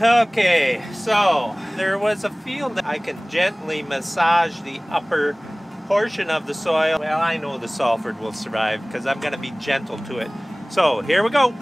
Okay, so there was a field that I can gently massage the upper portion of the soil. Well, I know the Salford will survive because I'm going to be gentle to it. So here we go.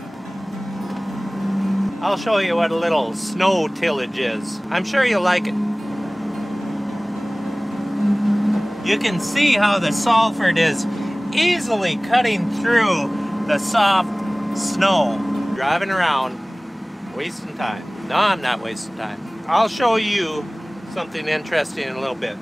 I'll show you what a little snow tillage is. I'm sure you'll like it. You can see how the Salford is easily cutting through the soft snow. Driving around, wasting time. No, I'm not wasting time. I'll show you something interesting in a little bit.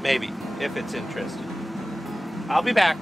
Maybe, if it's interesting. I'll be back.